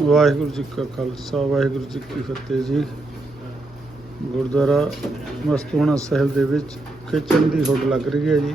ਵਾਹਿਗੁਰੂ ਜੀ ਕਾ ਖਾਲਸਾ, ਵਾਹਿਗੁਰੂ ਜੀ ਕੀ ਫਤਿਹ ਜੀ। ਗੁਰਦੁਆਰਾ ਮਸਤੂਣਾ ਸਾਹਿਬ ਦੇ ਵਿੱਚ ਕਿਚਨ ਦੀ ਹੁੱਡ ਲੱਗ ਰਹੀ ਹੈ ਜੀ।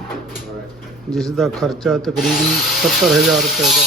ਜਿਸ ਦਾ ਖਰਚਾ ਤਕਰੀਬਨ 70000 ਰੁਪਏ ਦਾ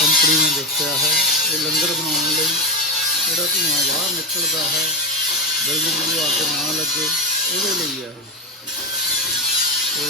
ਕੰਪਨੀ ਨੇ ਦੱਸਿਆ ਹੈ। ਇਹ ਲੰਗਰ ਬਣਾਉਣ ਲਈ ਜਿਹੜਾ ਧੂਆਂ ਬਾਹਰ ਨਿਕਲਦਾ ਹੈ ਬਿਲਡਿੰਗ ਨੂੰ ਅੱਗ ਨਾ ਲੱਗੇ, ਉਹਦੇ ਲਈ ਹੈ ਤੇ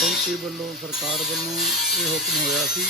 ਕੰਪਨੀ ਵੱਲੋਂ, ਸਰਕਾਰ ਵੱਲੋਂ ਇਹ ਹੁਕਮ ਹੋਇਆ ਸੀ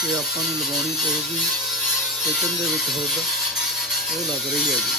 ਕਿ ਆਪਾਂ ਨੂੰ ਲਗਾਉਣੀ ਪਊਗੀ, ਕਿਚਨ ਦੇ ਵਿੱਚ ਹੁੱਡ ਉਹ ਲੱਗ ਰਹੀ ਹੈ ਜੀ।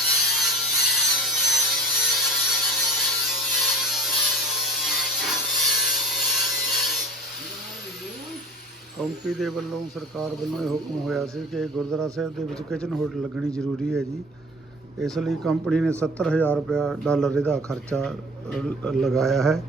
ਕੰਪਨੀ ਦੇ ਵੱਲੋਂ, ਸਰਕਾਰ ਵੱਲੋਂ ਇਹ ਹੁਕਮ ਹੋਇਆ ਸੀ ਕਿ ਗੁਰਦੁਆਰਾ ਸਾਹਿਬ ਦੇ ਵਿੱਚ ਕਿਚਨ ਹੁੱਡ ਲੱਗਣੀ ਜ਼ਰੂਰੀ ਹੈ ਜੀ। ਇਸ ਲਈ ਕੰਪਨੀ ਨੇ 70000 ਰੁਪਇਆ ਡਾਲਰ ਇਹਦਾ ਖਰਚਾ ਲਗਾਇਆ ਹੈ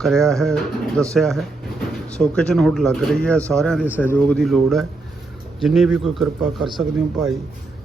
ਕਰਿਆ ਹੈ, ਦੱਸਿਆ ਹੈ। ਸੋ ਕਿਚਨ ਹੁੱਡ ਲੱਗ ਰਹੀ ਹੈ, ਸਾਰਿਆਂ ਦੇ ਸਹਿਯੋਗ ਦੀ ਲੋੜ ਹੈ। ਜਿੰਨੀ ਵੀ ਕੋਈ ਕਿਰਪਾ ਕਰ ਸਕਦੇ ਹੋ ਭਾਈ,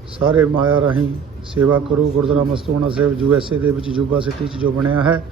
ਸਾਰੇ ਮਾਇਆ ਰਾਹੀਂ ਸੇਵਾ ਕਰੋ। Gurdwara Mastuana Sahib U S A ਦੇ ਵਿੱਚ ਜੂਬਾ ਸਿਟੀ 'ਚ ਜੋ ਬਣਿਆ ਹੈ।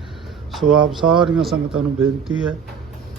ਸੋ ਆਪ ਸਾਰੀਆਂ ਸੰਗਤਾਂ ਨੂੰ ਬੇਨਤੀ ਹੈ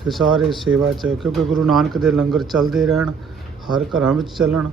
ਕਿ ਸਾਰੇ ਸੇਵਾ 'ਚ, ਕਿਉਂਕਿ ਗੁਰੂ ਨਾਨਕ ਦੇ ਲੰਗਰ ਚੱਲਦੇ ਰਹਿਣ, ਹਰ ਘਰਾਂ ਵਿੱਚ ਚੱਲਣ।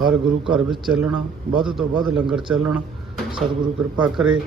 ਹਰ ਗੁਰੂ ਘਰ ਵਿੱਚ ਚੱਲਣਾ, ਵੱਧ ਤੋਂ ਵੱਧ ਲੰਗਰ ਚੱਲਣ, ਸਤਿਗੁਰੂ ਕਿਰਪਾ ਕਰੇ,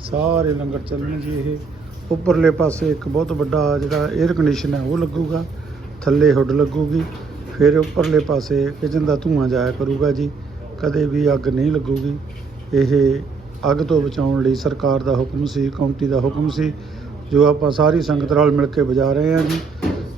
ਸਾਰੇ ਲੰਗਰ ਚੱਲਣ ਜੀ ਇਹ। ਉੱਪਰਲੇ ਪਾਸੇ ਇੱਕ ਬਹੁਤ ਵੱਡਾ ਜਿਹੜਾ 에ਅਰ ਕੰਡੀਸ਼ਨ ਹੈ, ਉਹ ਲੱਗੂਗਾ, ਥੱਲੇ ਹੁੱਡ ਲੱਗੂਗੀ, ਫਿਰ ਉੱਪਰਲੇ ਪਾਸੇ ਕਿਚਨ ਦਾ ਧੂਆਂ ਜਾਇਆ ਕਰੂਗਾ ਜੀ, ਕਦੇ ਵੀ ਅੱਗ ਨਹੀਂ ਲੱਗੂਗੀ। ਇਹ ਅੱਗ ਤੋਂ ਬਚਾਉਣ ਲਈ ਸਰਕਾਰ ਦਾ ਹੁਕਮ ਸੀ ਕਾਉਂਟੀ ਦਾ ਹੁਕਮ ਸੀ, ਜੋ ਆਪਾਂ ਸਾਰੀ ਸੰਗਤ ਨਾਲ ਮਿਲ ਕੇ ਬਜਾ ਰਹੇ ਹਾਂ ਜੀ।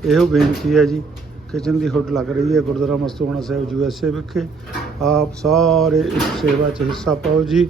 ਇਹੋ ਬੇਨਤੀ ਹੈ ਜੀ ਕਿਚਨ ਦੀ ਹੁੱਡ ਲੱਗ ਰਹੀ ਹੈ, Gurdwara Mastuana Sahib, U S A ਵਿਖੇ। ਆਪ ਸਾਰੇ ਇਸ ਸੇਵਾ 'ਚ ਹਿੱਸਾ ਪਾਓ ਜੀ।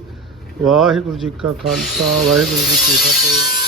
ਵਾਹਿਗੁਰੂ ਜੀ ਕਾ ਖਾਲਸਾ, ਵਾਹਿਗੁਰੂ ਜੀ ਕੀ ਫਤਿਹ।